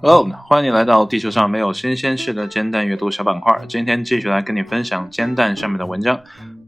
Hello，欢迎你来到地球上没有新鲜事的煎蛋阅读小板块。今天继续来跟你分享煎蛋上面的文章。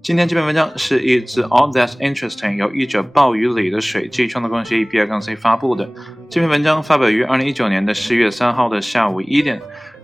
今天这篇文章是一自 All That's Interesting 由译者暴雨里的水记创作公司 B 二杠 C 发布的。这篇文章发表于二零一九年的十月三号的下午一点。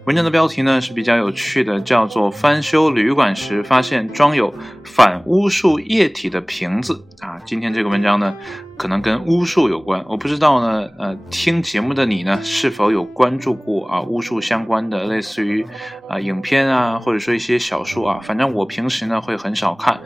文章的标题呢是比较有趣的，叫做“翻修旅馆时发现装有反巫术液体的瓶子”啊。今天这个文章呢，可能跟巫术有关，我不知道呢。呃，听节目的你呢，是否有关注过啊巫术相关的，类似于啊影片啊，或者说一些小说啊？反正我平时呢会很少看，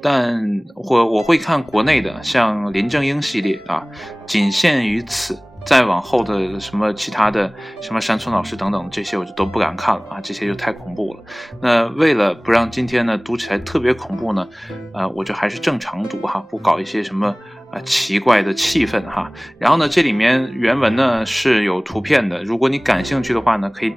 但我我会看国内的，像林正英系列啊，仅限于此。再往后的什么其他的什么山村老师等等这些我就都不敢看了啊，这些就太恐怖了。那为了不让今天呢读起来特别恐怖呢，呃，我就还是正常读哈，不搞一些什么。啊，奇怪的气氛哈。然后呢，这里面原文呢是有图片的。如果你感兴趣的话呢，可以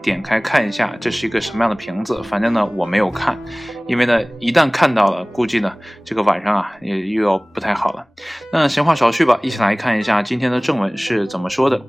点开看一下，这是一个什么样的瓶子。反正呢，我没有看，因为呢，一旦看到了，估计呢，这个晚上啊，也又要不太好了。那闲话少叙吧，一起来看一下今天的正文是怎么说的。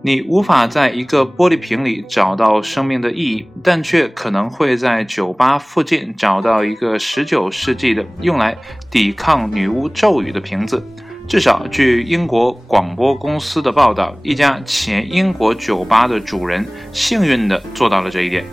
你无法在一个玻璃瓶里找到生命的意义，但却可能会在酒吧附近找到一个19世纪的用来抵抗女巫咒语的瓶子。至少，据英国广播公司的报道，一家前英国酒吧的主人幸运地做到了这一点。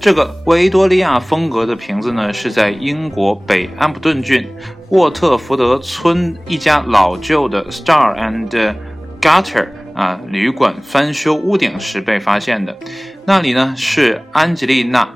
这个维多利亚风格的瓶子呢，是在英国北安普顿郡沃特福德村一家老旧的 Star and Gutter 啊旅馆翻修屋顶时被发现的。那里呢，是安吉丽娜，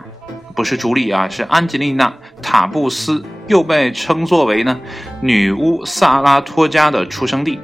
不是朱莉啊，是安吉丽娜塔布斯。又被称作为呢女巫萨拉托加的出生地。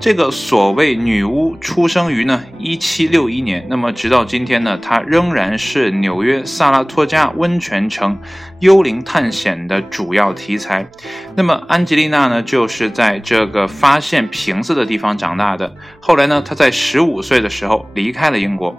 这个所谓女巫出生于呢1761年，那么直到今天呢，她仍然是纽约萨拉托加温泉城幽灵探险的主要题材。那么安吉丽娜呢，就是在这个发现瓶子的地方长大的。后来呢，她在15岁的时候离开了英国。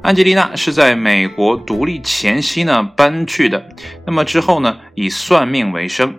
安吉丽娜是在美国独立前夕呢搬去的，那么之后呢以算命为生。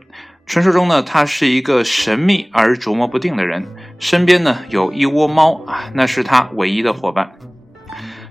传说中呢，他是一个神秘而琢磨不定的人，身边呢有一窝猫啊，那是他唯一的伙伴。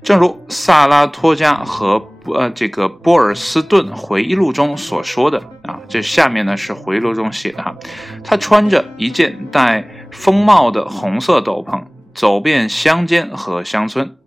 正如萨拉托加和呃这个波尔斯顿回忆录中所说的啊，这下面呢是回忆录中写的哈，他穿着一件带风帽的红色斗篷，走遍乡间和乡村。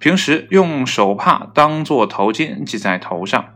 平时用手帕当做头巾系在头上，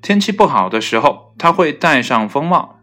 天气不好的时候，他会戴上风帽。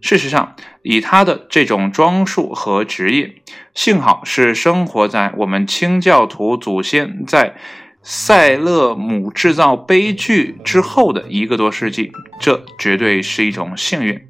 事实上，以他的这种装束和职业，幸好是生活在我们清教徒祖先在塞勒姆制造悲剧之后的一个多世纪，这绝对是一种幸运。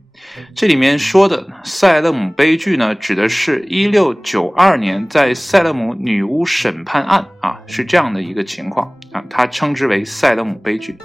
这里面说的塞勒姆悲剧呢，指的是1692年在塞勒姆女巫审判案啊，是这样的一个情况啊，他称之为塞勒姆悲剧。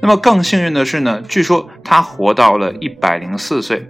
那么更幸运的是呢，据说他活到了一百零四岁，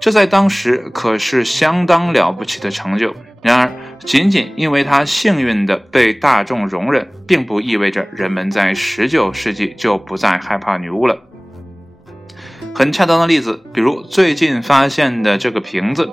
这在当时可是相当了不起的成就。然而，仅仅因为他幸运的被大众容忍，并不意味着人们在19世纪就不再害怕女巫了。很恰当的例子，比如最近发现的这个瓶子。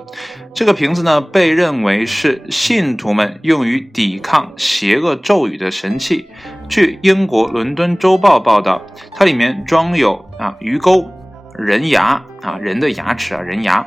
这个瓶子呢，被认为是信徒们用于抵抗邪恶咒语的神器。据英国伦敦周报报道，它里面装有啊鱼钩、人牙啊人的牙齿啊人牙、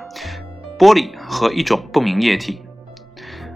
玻璃和一种不明液体。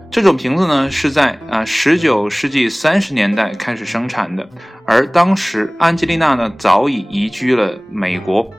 这种瓶子呢，是在啊十九世纪三十年代开始生产的，而当时安吉丽娜呢早已移居了美国。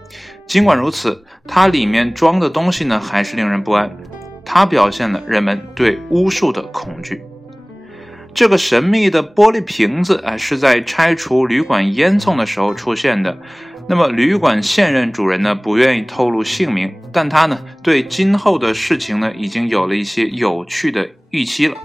尽管如此，它里面装的东西呢，还是令人不安。它表现了人们对巫术的恐惧。这个神秘的玻璃瓶子，哎，是在拆除旅馆烟囱的时候出现的。那么，旅馆现任主人呢，不愿意透露姓名，但他呢，对今后的事情呢，已经有了一些有趣的预期了。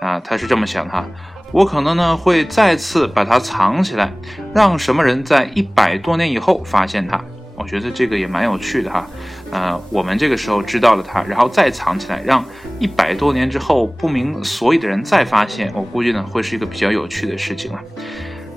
啊，他是这么想哈，我可能呢，会再次把它藏起来，让什么人在一百多年以后发现它。我觉得这个也蛮有趣的哈，呃，我们这个时候知道了它，然后再藏起来，让一百多年之后不明所以的人再发现，我估计呢会是一个比较有趣的事情了。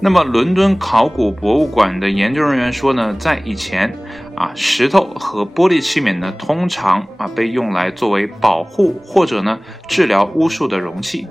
那么，伦敦考古博物馆的研究人员说呢，在以前啊，石头和玻璃器皿呢，通常啊被用来作为保护或者呢治疗巫术的容器。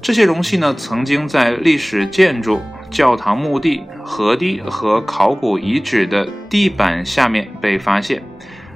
这些容器呢，曾经在历史建筑、教堂墓地、河堤和考古遗址的地板下面被发现。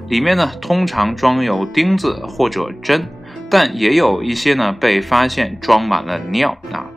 里面呢，通常装有钉子或者针，但也有一些呢被发现装满了尿啊。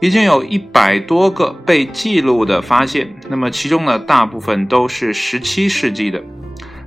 已经有一百多个被记录的发现，那么其中呢，大部分都是十七世纪的。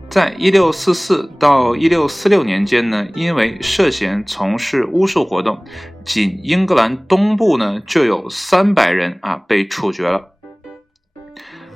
在一六四四到一六四六年间呢，因为涉嫌从事巫术活动，仅英格兰东部呢就有三百人啊被处决了。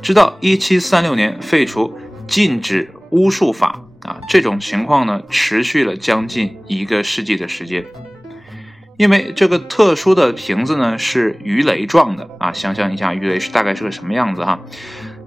直到一七三六年废除禁止巫术法啊，这种情况呢持续了将近一个世纪的时间。因为这个特殊的瓶子呢是鱼雷状的啊，想象一下鱼雷是大概是个什么样子哈。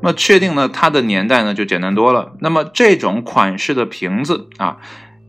那确定呢它的年代呢就简单多了。那么这种款式的瓶子啊，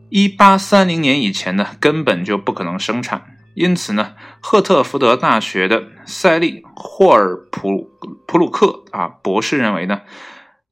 一八三零年以前呢根本就不可能生产。因此呢，赫特福德大学的塞利霍尔普普鲁克啊博士认为呢，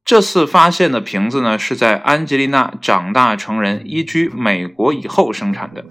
这次发现的瓶子呢是在安吉丽娜长大成人、移居美国以后生产的。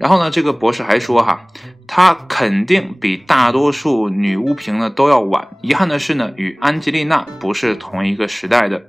然后呢，这个博士还说哈，他肯定比大多数女巫评呢都要晚。遗憾的是呢，与安吉丽娜不是同一个时代的，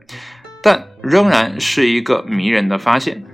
但仍然是一个迷人的发现。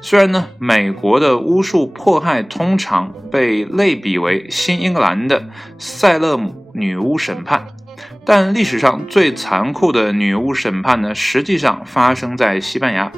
虽然呢，美国的巫术迫害通常被类比为新英格兰的塞勒姆女巫审判，但历史上最残酷的女巫审判呢，实际上发生在西班牙。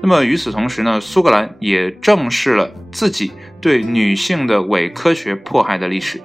那么与此同时呢，苏格兰也正视了自己对女性的伪科学迫害的历史。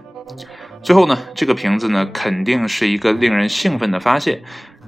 最后呢，这个瓶子呢，肯定是一个令人兴奋的发现。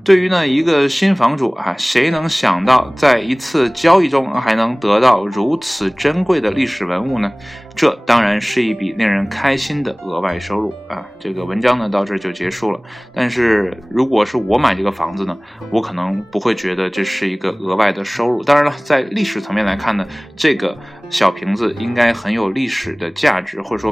对于呢一个新房主啊，谁能想到在一次交易中还能得到如此珍贵的历史文物呢？这当然是一笔令人开心的额外收入啊！这个文章呢到这就结束了。但是如果是我买这个房子呢，我可能不会觉得这是一个额外的收入。当然了，在历史层面来看呢，这个小瓶子应该很有历史的价值，或者说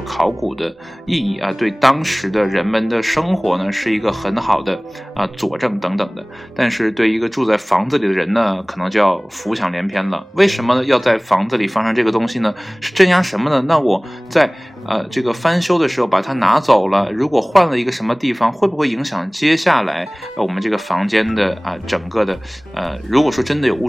考古的意义啊，对当时的人们的生活呢是一个很好的啊佐证等等的。但是对一个住在房子里的人呢，可能就要浮想联翩了。为什么要在房子里放上这个东西呢？是镇压什么呢？那我在呃这个翻修的时候把它拿走了，如果换了一个什么地方，会不会影响接下来我们这个房间的啊整个的呃，如果说真的有巫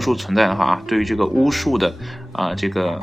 术存在的话啊，对于这个巫术的啊这个。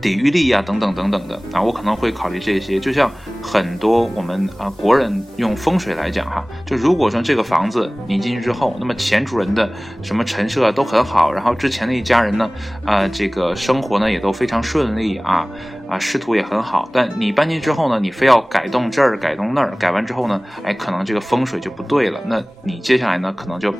抵御力呀，等等等等的啊，我可能会考虑这些。就像很多我们啊国人用风水来讲哈，就如果说这个房子你进去之后，那么前主人的什么陈设都很好，然后之前的一家人呢，啊这个生活呢也都非常顺利啊啊仕途也很好，但你搬进去之后呢，你非要改动这儿改动那儿，改完之后呢，哎可能这个风水就不对了，那你接下来呢可能就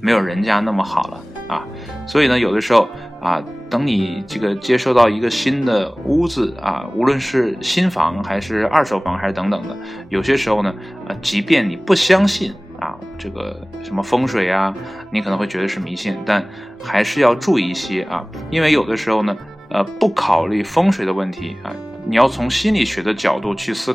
没有人家那么好了啊，所以呢有的时候。啊，等你这个接收到一个新的屋子啊，无论是新房还是二手房还是等等的，有些时候呢，啊，即便你不相信啊，这个什么风水啊，你可能会觉得是迷信，但还是要注意一些啊，因为有的时候呢，呃，不考虑风水的问题啊，你要从心理学的角度去思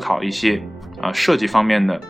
考一些啊设计方面的。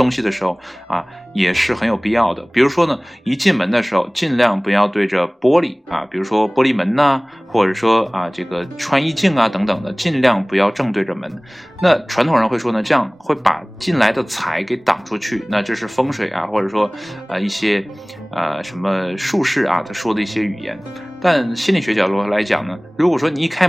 东西的时候啊，也是很有必要的。比如说呢，一进门的时候，尽量不要对着玻璃啊，比如说玻璃门呐，或者说啊这个穿衣镜啊等等的，尽量不要正对着门。那传统人会说呢，这样会把进来的财给挡出去。那这是风水啊，或者说啊一些呃什么术士啊他说的一些语言。但心理学角度来讲呢，如果说你一开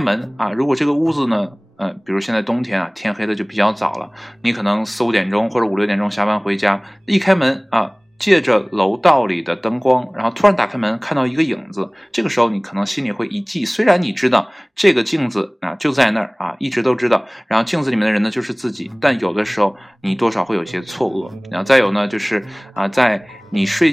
门啊，如果这个屋子呢。嗯，比如现在冬天啊，天黑的就比较早了，你可能四五点钟或者五六点钟下班回家，一开门啊。借着楼道里的灯光，然后突然打开门，看到一个影子。这个时候，你可能心里会一悸。虽然你知道这个镜子啊就在那儿啊，一直都知道。然后镜子里面的人呢就是自己，但有的时候你多少会有些错愕。然后再有呢，就是啊，在你睡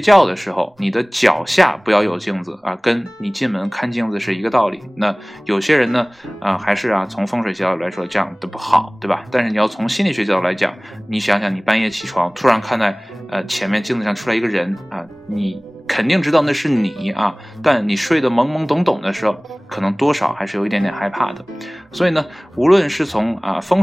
觉的时候，你的脚下不要有镜子啊，跟你进门看镜子是一个道理。那有些人呢啊，还是啊，从风水角度来说这样的不好，对吧？但是你要从心理学角度来讲，你想想，你半夜起床突然看在呃前面镜子上。出来一个人啊，你肯定知道那是你啊，但你睡得懵懵懂懂的时候，可能多少还是有一点点害怕的。所以呢，无论是从啊风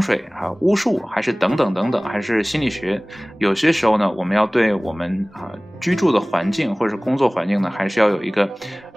水啊巫术，还是等等等等，还是心理学，有些时候呢，我们要对我们啊居住的环境或者是工作环境呢，还是要有一个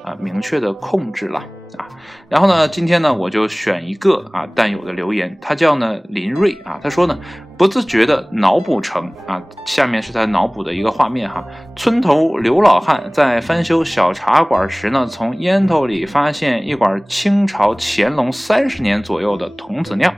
啊明确的控制了。啊，然后呢，今天呢，我就选一个啊，弹友的留言，他叫呢林瑞啊，他说呢，不自觉的脑补成啊，下面是他脑补的一个画面哈，村头刘老汉在翻修小茶馆时呢，从烟头里发现一管清朝乾隆三十年左右的童子尿，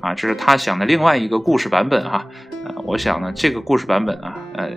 啊，这是他想的另外一个故事版本哈，呃，我想呢，这个故事版本啊，呃，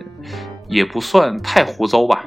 也不算太胡诌吧，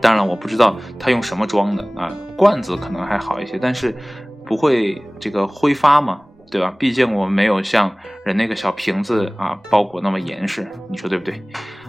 当然，我不知道它用什么装的啊，罐子可能还好一些，但是不会这个挥发嘛，对吧？毕竟我们没有像人那个小瓶子啊包裹那么严实，你说对不对？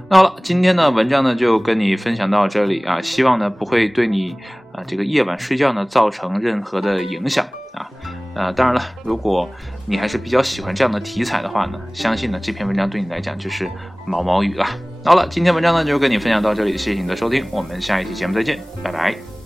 那好了，今天的文章呢就跟你分享到这里啊，希望呢不会对你啊这个夜晚睡觉呢造成任何的影响啊。呃，当然了，如果你还是比较喜欢这样的题材的话呢，相信呢这篇文章对你来讲就是毛毛雨了。好了，今天文章呢就跟你分享到这里，谢谢你的收听，我们下一期节目再见，拜拜。